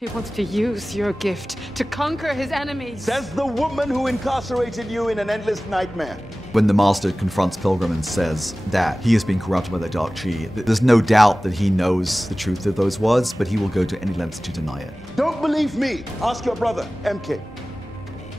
He wants to use your gift to conquer his enemies. Says the woman who incarcerated you in an endless nightmare. When the Master confronts Pilgrim and says that he has been corrupted by the Dark Chi, there's no doubt that he knows the truth of those words, but he will go to any lengths to deny it. Don't believe me. Ask your brother, MK.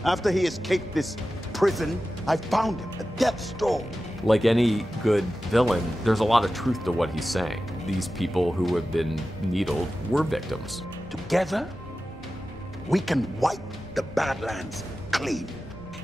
After he escaped this prison, I found him a death's door. Like any good villain, there's a lot of truth to what he's saying. These people who have been needled were victims. Together, we can wipe the Badlands clean.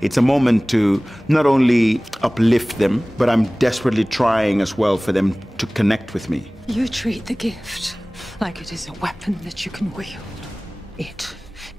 It's a moment to not only uplift them, but I'm desperately trying as well for them to connect with me. You treat the gift like it is a weapon that you can wield. It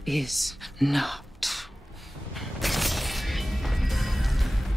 is not.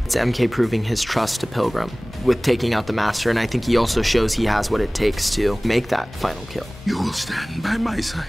It's MK proving his trust to Pilgrim with taking out the Master, and I think he also shows he has what it takes to make that final kill. You will stand by my side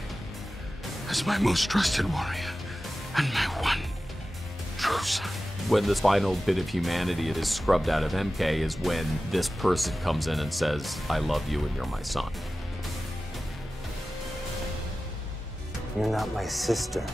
as my most trusted warrior and my one true son. When this final bit of humanity is scrubbed out of MK is when this person comes in and says, I love you and you're my son. You're not my sister.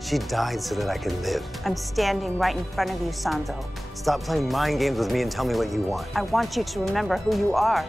She died so that I could live. I'm standing right in front of you, Sanzo. Stop playing mind games with me and tell me what you want. I want you to remember who you are.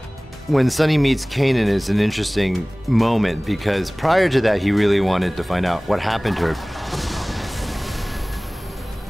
When Sunny meets Kannin is an interesting moment because prior to that, he really wanted to find out what happened to her.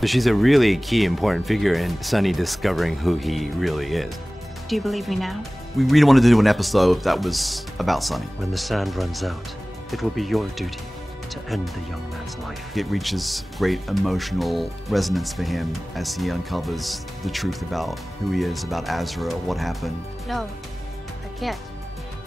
But she's a really key, important figure in Sunny discovering who he really is. Do you believe me now? We really wanted to do an episode that was about Sunny. When the sand runs out, it will be your duty to end the young man's life. It reaches great emotional resonance for him as he uncovers the truth about who he is, about Azra, what happened. No, I can't.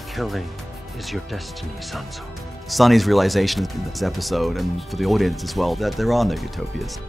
Killing is your destiny, Sanzo. Sunny's realization in this episode, and for the audience as well, that there are no utopias.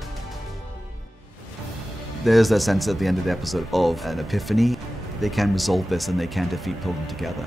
There's that sense at the end of the episode of an epiphany. They can resolve this and they can defeat Pilgrim together.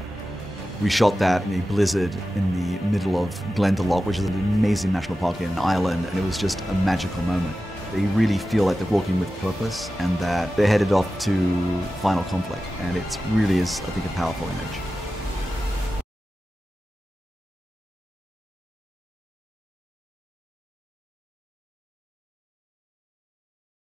We shot that in a blizzard in the middle of Glendalough, which is an amazing national park in Ireland, and it was just a magical moment. They really feel like they're walking with purpose and that they're headed off to final conflict, and it really is, I think, a powerful image.